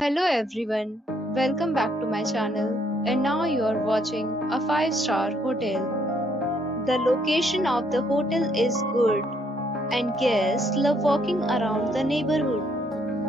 Hello everyone, welcome back to my channel and now you are watching a 5 star hotel. The location of the hotel is good and guests love walking around the neighborhood.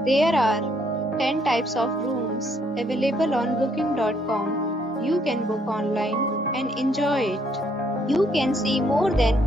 There are 10 types of rooms available on booking.com. You can book online and enjoy it. You can see more than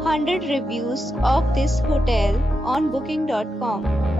100 reviews of this hotel on booking.com.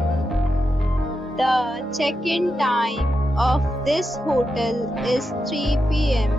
The check-in time of this hotel is 3 p.m.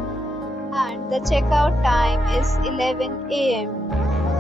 and the checkout time is 11 a.m.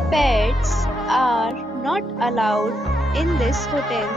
Pets are not allowed in this hotel.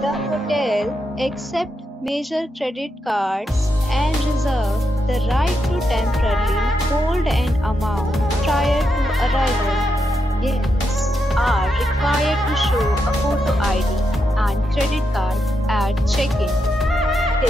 The hotel accepts major credit cards and reserve the right to temporarily hold an amount prior to arrival. Guests are required to show a photo ID and credit card at check-in.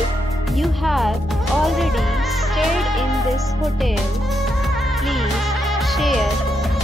If you have already stayed in this hotel, please share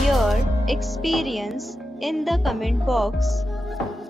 your experience in the comment box.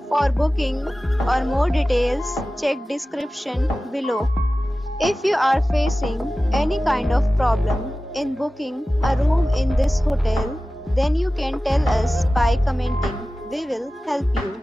For booking or more details, check description below. If you are facing any kind of problem in booking a room in this hotel, then you can tell us by commenting. We will help you.